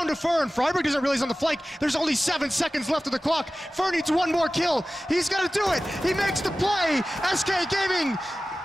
down to Fern. friberg doesn't realize on the flank there's only seven seconds left of the clock. Fern needs one more kill. He's going to do it. He makes the play. SK Gaming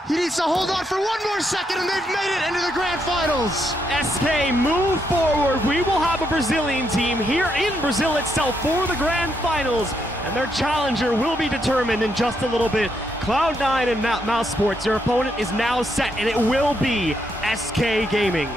he needs to hold on for one more second, and they've made it into the grand finals. SK move forward. We will have a Brazilian team here in Brazil itself for the grand finals, and their challenger will be determined in just a little bit. Cloud9 and mousesports, your opponent is now set, and it will be SK Gaming.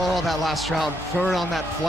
Oh, that last round, Fern on that flank.